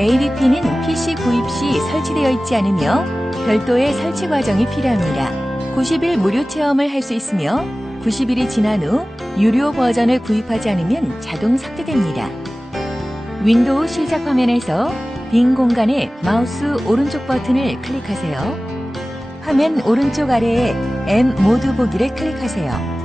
ADP는 PC 구입 시 설치되어 있지 않으며 별도의 설치 과정이 필요합니다. 90일 무료 체험을 할 수 있으며 90일이 지난 후 유료 버전을 구입하지 않으면 자동 삭제됩니다. 윈도우 시작 화면에서 빈 공간에 마우스 오른쪽 버튼을 클릭하세요. 화면 오른쪽 아래에 M 모드 보기를 클릭하세요.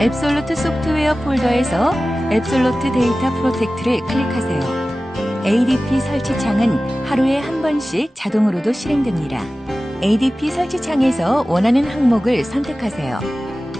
앱솔루트 소프트웨어 폴더에서 앱솔루트 데이터 프로텍트를 클릭하세요. ADP 설치 창은 하루에 한 번씩 자동으로도 실행됩니다. ADP 설치 창에서 원하는 항목을 선택하세요.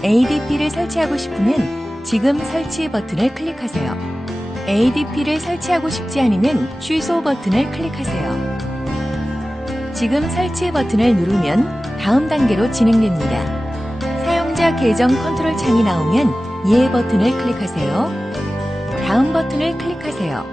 ADP를 설치하고 싶으면 지금 설치 버튼을 클릭하세요. ADP를 설치하고 싶지 않으면 취소 버튼을 클릭하세요. 지금 설치 버튼을 누르면 다음 단계로 진행됩니다. 사용자 계정 컨트롤 창이 나오면 예 버튼을 클릭하세요. 다음 버튼을 클릭하세요.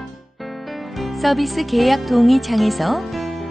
서비스 계약 동의 창에서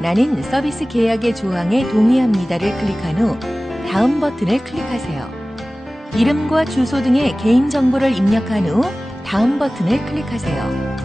나는 서비스 계약의 조항에 동의합니다를 클릭한 후 다음 버튼을 클릭하세요. 이름과 주소 등의 개인정보를 입력한 후 다음 버튼을 클릭하세요.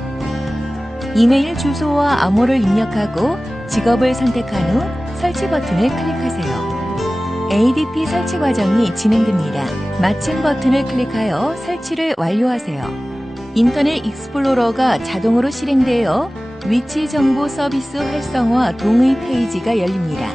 이메일 주소와 암호를 입력하고 직업을 선택한 후 설치 버튼을 클릭하세요. ADP 설치 과정이 진행됩니다. 마침 버튼을 클릭하여 설치를 완료하세요. 인터넷 익스플로러가 자동으로 실행되어 위치 정보 서비스 활성화 동의 페이지가 열립니다.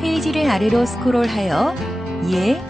페이지를 아래로 스크롤하여 예,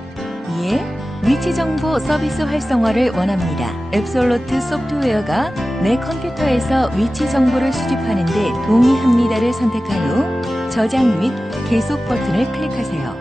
예, 위치 정보 서비스 활성화를 원합니다. 앱솔루트 소프트웨어가 내 컴퓨터에서 위치 정보를 수집하는데 동의합니다를 선택한 후 저장 및 계속 버튼을 클릭하세요.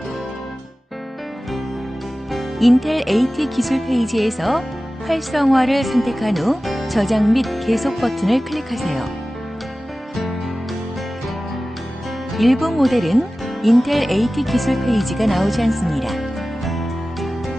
인텔 AT 기술 페이지에서 활성화를 선택한 후 저장 및 계속 버튼을 클릭하세요. 일부 모델은 인텔 AT 기술 페이지가 나오지 않습니다.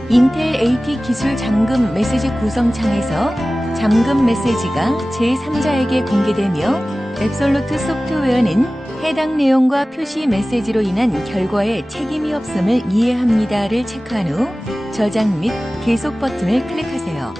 인텔 AT 기술 잠금 메시지 구성 창에서 잠금 메시지가 제3자에게 공개되며 앱솔루트 소프트웨어는 해당 내용과 표시 메시지로 인한 결과에 책임이 없음을 이해합니다를 체크한 후 저장 및 계속 버튼을 클릭하세요.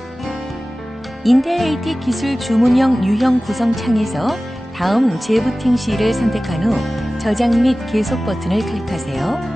인텔 AT 기술 주문형 유형 구성 창에서 다음 재부팅 시를 선택한 후 저장 및 계속 버튼을 클릭하세요.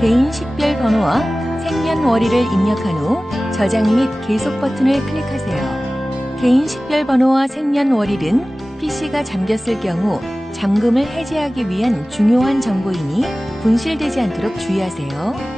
개인 식별 번호와 생년월일을 입력한 후 저장 및 계속 버튼을 클릭하세요. 개인 식별 번호와 생년월일은 PC가 잠겼을 경우 잠금을 해제하기 위한 중요한 정보이니 분실되지 않도록 주의하세요.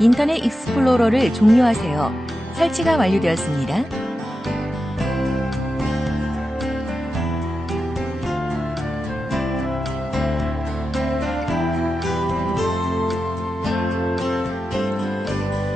인터넷 익스플로러를 종료하세요. 설치가 완료되었습니다.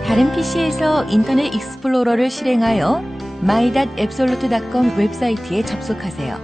다른 PC에서 인터넷 익스플로러를 실행하여 my.absolute.com 웹사이트에 접속하세요.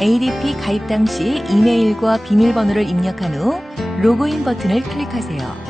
ADP 가입 당시 이메일과 비밀번호를 입력한 후 로그인 버튼을 클릭하세요.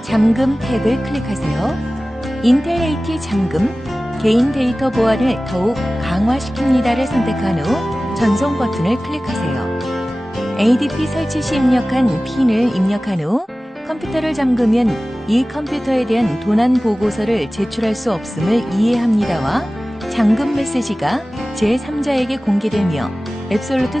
잠금 탭을 클릭하세요. 인텔 AT 잠금, 개인 데이터 보안을 더욱 강화시킵니다를 선택한 후 전송 버튼을 클릭하세요. ADP 설치 시 입력한 핀을 입력한 후 컴퓨터를 잠그면 이 컴퓨터에 대한 도난 보고서를 제출할 수 없음을 이해합니다와 잠금 메시지가 제3자에게 공개되며 앱솔루트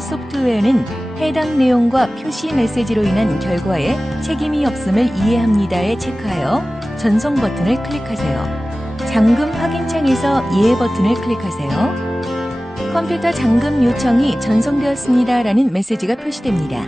소프트웨어는 해당 내용과 표시 메시지로 인한 결과에 책임이 없음을 이해합니다에 체크하여 전송 버튼을 클릭하세요. 잠금 확인 창에서 예 버튼을 클릭하세요. 컴퓨터 잠금 요청이 전송되었습니다 라는 메시지가 표시됩니다.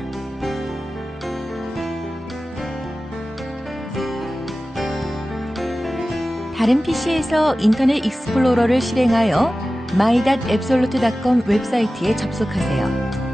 다른 PC에서 인터넷 익스플로러를 실행하여 my.absolute.com 웹사이트에 접속하세요.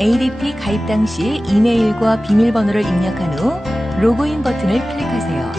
ADP 가입 당시 이메일과 비밀번호를 입력한 후 로그인 버튼을 클릭하세요.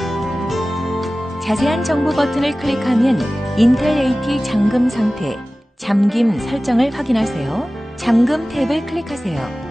자세한 정보 버튼을 클릭하면 인텔 AT 잠금 상태, 잠김 설정을 확인하세요. 잠금 탭을 클릭하세요.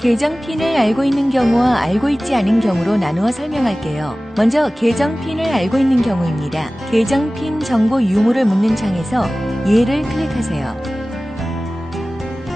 계정 핀을 알고 있는 경우와 알고 있지 않은 경우로 나누어 설명할게요. 먼저 계정 핀을 알고 있는 경우입니다. 계정 핀 정보 유무를 묻는 창에서 얘를 클릭하세요.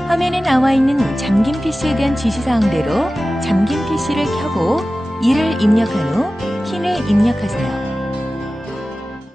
화면에 나와 있는 잠긴 PC에 대한 지시사항대로 잠긴 PC를 켜고 이를 입력한 후 핀을 입력하세요.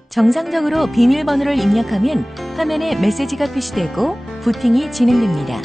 정상적으로 비밀번호를 입력하면 화면에 메시지가 표시되고 부팅이 진행됩니다.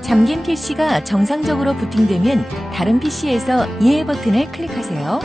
잠긴 PC가 정상적으로 부팅되면 다른 PC에서 이해 버튼을 클릭하세요.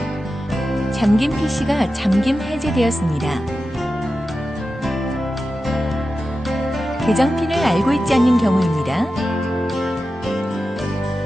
잠긴 PC가 잠김 해제되었습니다. 계정핀을 알고 있지 않는 경우입니다.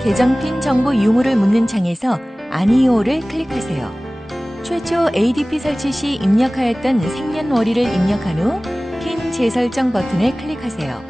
계정핀 정보 유무를 묻는 창에서 아니오를 클릭하세요. 최초 ADP 설치 시 입력하였던 생년월일을 입력한 후 핀 재설정 버튼을 클릭하세요.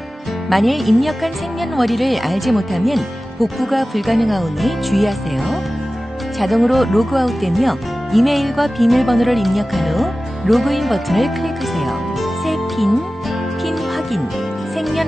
만일 입력한 생년월일을 알지 못하면 복구가 불가능하오니 주의하세요. 자동으로 로그아웃되며 이메일과 비밀번호를 입력한 후 로그인 버튼을 클릭하세요. 새 핀,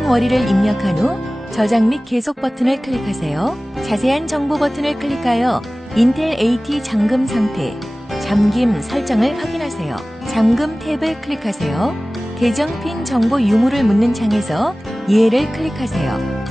생년월일을 입력한 후 저장 및 계속 버튼을 클릭하세요. 자세한 정보 버튼을 클릭하여 인텔 AT 잠금 상태, 잠김 설정을 확인하세요. 잠금 탭을 클릭하세요. 계정 핀 정보 유무를 묻는 창에서 예를 클릭하세요.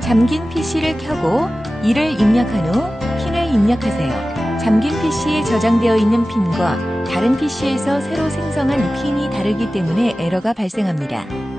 잠긴 PC를 켜고 이를 입력한 후 핀을 입력하세요. 잠긴 PC에 저장되어 있는 핀과 다른 PC에서 새로 생성한 핀이 다르기 때문에 에러가 발생합니다.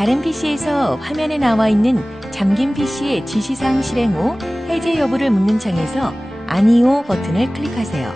다른 PC에서 화면에 나와 있는 잠긴 PC의 지시사항 실행 후 해제 여부를 묻는 창에서 아니오 버튼을 클릭하세요.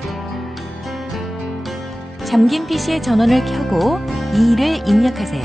잠긴 PC의 전원을 켜고 이를 입력하세요.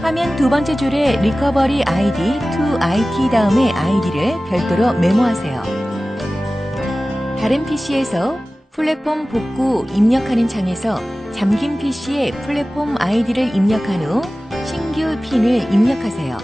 화면 두 번째 줄에 리커버리 ID to IT 다음에 아이디를 별도로 메모하세요. 다른 PC에서 플랫폼 복구 입력하는 창에서 잠긴 PC에 플랫폼 아이디를 입력한 후 신규 핀을 입력하세요.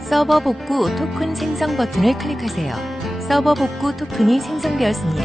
서버 복구 토큰 생성 버튼을 클릭하세요. 서버 복구 토큰이 생성되었습니다.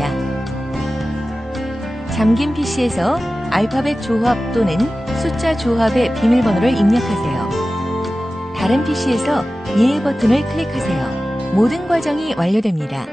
잠긴 PC에서 알파벳 조합 또는 숫자 조합의 비밀번호를 입력하세요. 다른 PC에서 예 버튼을 클릭하세요. 모든 과정이 완료됩니다.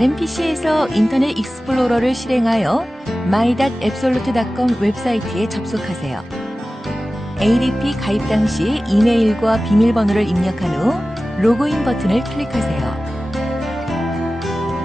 다른 PC에서 인터넷 익스플로러를 실행하여 my.absolute.com 웹사이트에 접속하세요. ADP 가입 당시 이메일과 비밀번호를 입력한 후 로그인 버튼을 클릭하세요.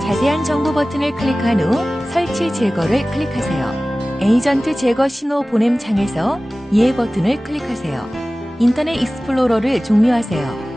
자세한 정보 버튼을 클릭한 후 설치 제거를 클릭하세요. 에이전트 제거 신호 보냄 창에서 예 버튼을 클릭하세요. 인터넷 익스플로러를 종료하세요.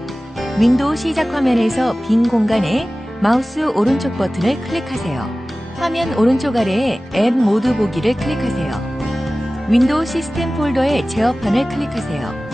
윈도우 시작 화면에서 빈 공간에 마우스 오른쪽 버튼을 클릭하세요. 화면 오른쪽 아래에 앱 모드 보기를 클릭하세요. 윈도우 시스템 폴더의 제어판을 클릭하세요.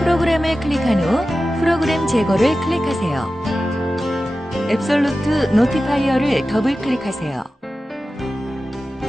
프로그램을 클릭한 후 프로그램 제거를 클릭하세요. 앱솔루트 노티파이어를 더블 클릭하세요.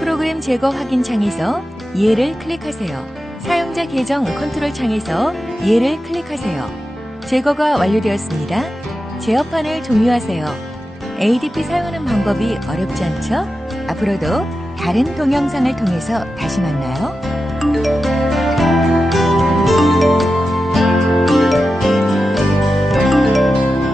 프로그램 제거 확인 창에서 얘를 클릭하세요. 사용자 계정 컨트롤 창에서 얘를 클릭하세요. 제거가 완료되었습니다. 제어판을 종료하세요. ADP 사용하는 방법이 어렵지 않죠? 앞으로도 다른 동영상을 통해서 다시 만나요.